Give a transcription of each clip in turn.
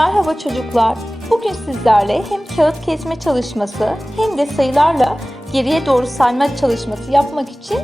Merhaba çocuklar. Bugün sizlerle hem kağıt kesme çalışması hem de sayılarla geriye doğru sayma çalışması yapmak için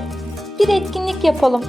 bir etkinlik yapalım.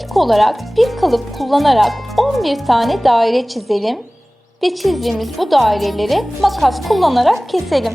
İlk olarak bir kalıp kullanarak 11 tane daire çizelim ve çizdiğimiz bu daireleri makas kullanarak keselim.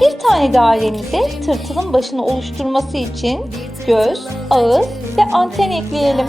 Bir tane dairemize tırtılın başını oluşturması için göz, ağız ve anten ekleyelim.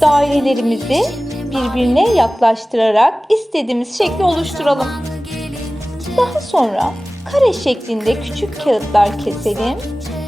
Dairelerimizi birbirine yaklaştırarak istediğimiz şekli oluşturalım. Daha sonra kare şeklinde küçük kağıtlar keselim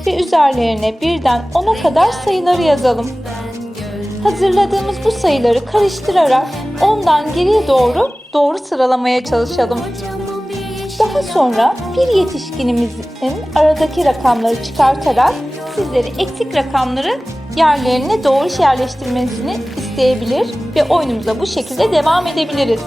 ve üzerlerine birden 10'a kadar sayıları yazalım. Hazırladığımız bu sayıları karıştırarak ondan geriye doğru doğru sıralamaya çalışalım. Daha sonra bir yetişkinimizin aradaki rakamları çıkartarak sizlere eksik rakamları yerlerine doğru yerleştirmesini isteyebilir ve oyunumuza bu şekilde devam edebiliriz.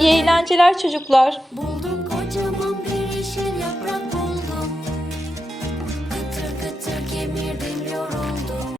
İyi eğlenceler çocuklar.